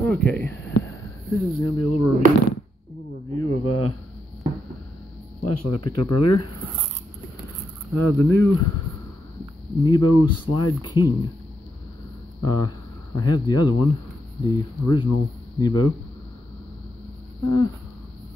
Okay, this is gonna be a little review, a little review of a uh, flashlight I picked up earlier. Uh, the new Nebo Slyde King. Uh, I have the other one, the original Nebo. Uh,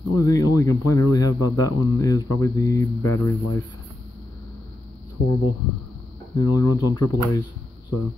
the only thing, only complaint I really have about that one is probably the battery life. It's horrible. It only runs on AAA's, so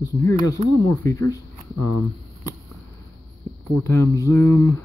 this one here got a little more features. Um, four times zoom,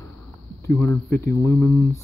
250 lumens.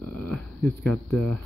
Uh, it's got uh,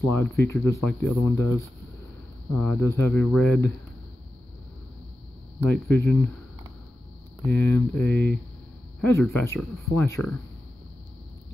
slide feature just like the other one does. Uh, it does have a red night vision and a hazard flasher, flasher,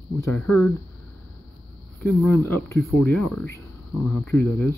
which I heard can run up to 40 hours. I don't know how true that is.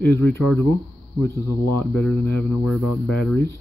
Is rechargeable, which is a lot better than having to worry about batteries.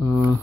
Uh,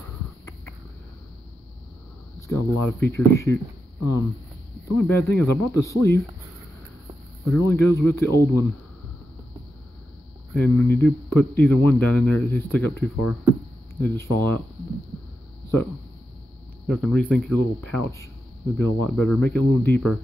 it's got a lot of features to shoot. Um, the only bad thing is I bought the sleeve, but it only goes with the old one. And when you do put either one down in there, they stick up too far. They just fall out. So, you can rethink your little pouch. It'd be a lot better. Make it a little deeper.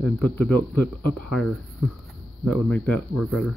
And put the belt clip up higher. that would make that work better.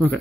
Okay.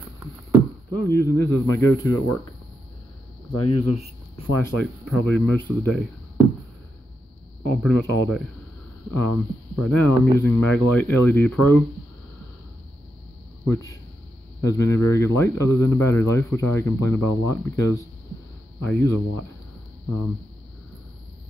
So I'm using this as my go-to at work. Because I use this flashlight probably most of the day. All pretty much all day. Um, right now I'm using Maglite LED Pro. Which has been a very good light other than the battery life, which I complain about a lot because I use a lot. Um,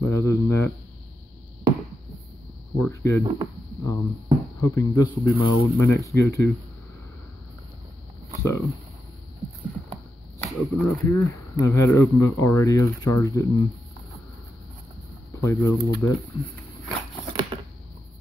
but other than that, works good. Um, hoping this will be my old, my next go-to. So, let's open her up here. I've had it open already. I've charged it and played with it a little bit.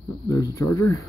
Oh, there's the charger.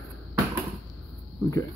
Okay.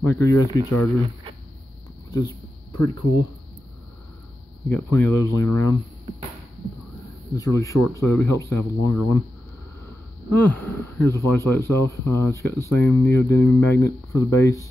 Micro USB charger, which is pretty cool. You got plenty of those laying around. It's really short, so it helps to have a longer one. Uh, here's the flashlight itself. Uh, it's got the same neodymium magnet for the base.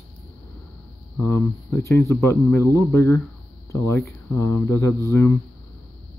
Um, they changed the button, made it a little bigger, which I like. Um, it does have the zoom.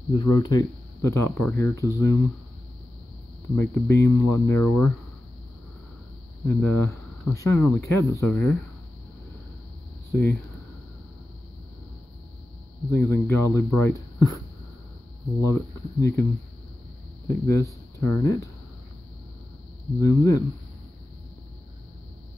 Just rotate the top part here to zoom to make the beam a lot narrower. And uh, I'll shine it on the cabinets over here. See, the thing is ungodly bright. Love it. You can take this, turn it, zooms in.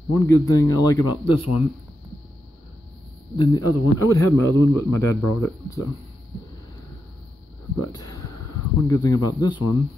One good thing I like about this one than the other one, I would have my other one, but my dad brought it, so. But one good thing about this one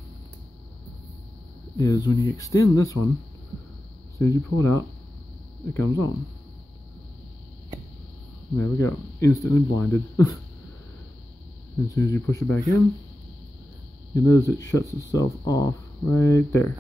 is when you extend this one, as soon as you pull it out, it comes on. There we go. Instantly blinded. as soon as you push it back in, you'll notice it shuts itself off right there.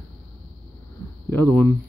The other one,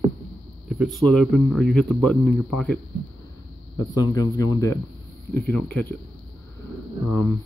if it's slid open or you hit the button in your pocket, that sun gun's going dead if you don't catch it. Um,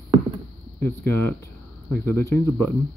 it's got, like I said, they changed the button.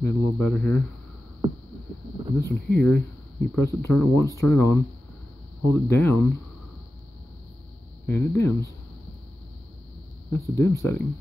Made a little better here. And this one here, you press it, turn it once, turn it on, hold it down, and it dims. That's the dim setting,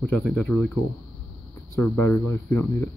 which I think that's really cool. Conserve battery life if you don't need it.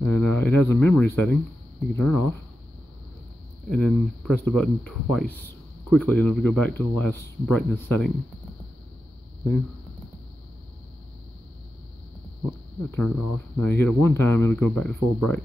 And uh, it has a memory setting. You can turn it off, and then press the button twice quickly, and it'll go back to the last brightness setting. See? Well, I turn it off. Now you hit it one time, it'll go back to full bright.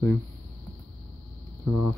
See? Turn off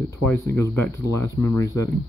it twice and it goes back to the last memory setting.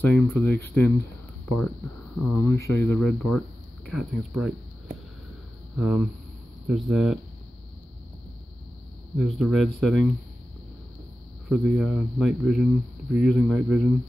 Same for the extend part. Um, let me show you the red part. God, I think it's bright. Um, there's that. There's the red setting for the uh, night vision, if you're using night vision.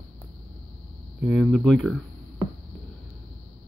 And the blinker.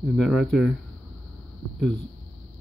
And that right there is,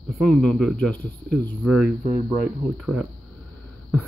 the phone don't do it justice. It is very, very bright. Holy crap. if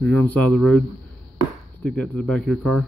you're on the side of the road, stick that to the back of your car,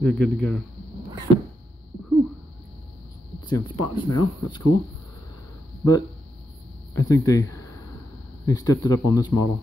you're good to go. Whew. It's in spots now. That's cool. But I think they they stepped it up on this model.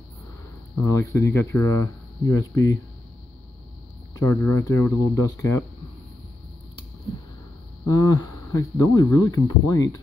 Uh, like I said, you got your uh, USB charger right there with a little dust cap. Uh, I, the only really complaint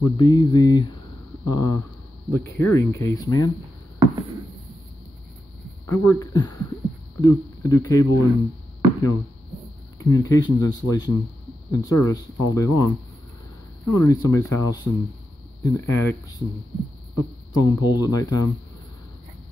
would be the uh, the carrying case, man. I work, I do I do cable and you know communications installation and service all day long. I'm underneath somebody's house and in attics and up phone poles at nighttime.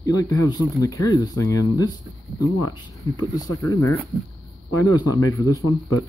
You like to have something to carry this thing in. This and watch. You put this sucker in there. Well, I know it's not made for this one, but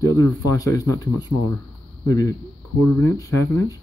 the other flashlight is not too much smaller. Maybe a quarter of an inch, half an inch.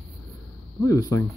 Look at this thing.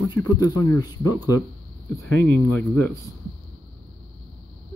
Once you put this on your belt clip, it's hanging like this.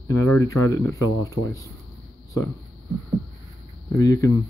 And I'd already tried it and it fell off twice. So, maybe you can,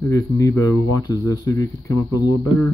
maybe if Nebo watches this, maybe you could come up with a little better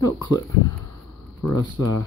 belt clip for us uh,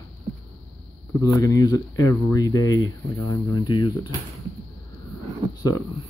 people that are going to use it every day like I'm going to use it. So, I'm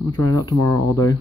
gonna try it out tomorrow all day.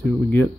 See what we get.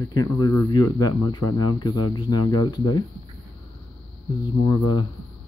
I can't really review it that much right now because I've just now got it today. This is more of a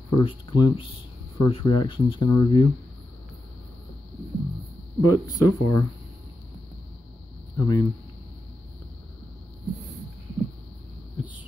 first glimpse, first reactions kind of review. But so far, I mean, it's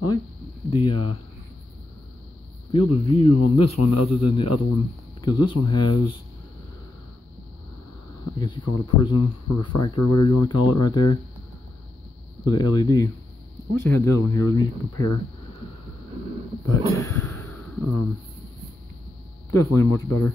I like the uh, field of view on this one other than the other one because this one has I guess you call it a prism or refractor, whatever you want to call it right there for the LED. I wish I had the other one here with me to compare. But, um, definitely much better.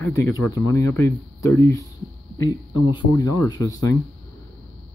I think it's worth the money. I paid 38 almost $40 for this thing.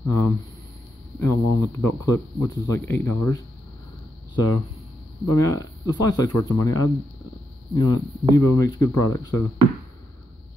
Um, along with the belt clip, which is like $8. So, I mean, I, the flashlight's worth the money. I, you know, Nebo makes good products, so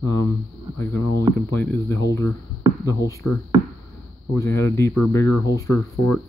um, like my only complaint is the holder, the holster. I wish I had a deeper, bigger holster for it,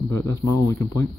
but that's my only complaint.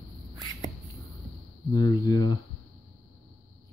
There's the uh,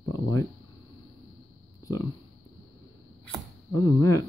spotlight. So, other than that,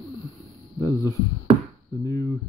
that is the, the new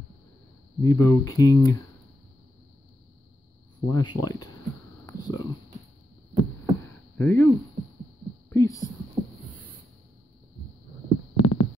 Nebo King flashlight. So, there you go. Peace.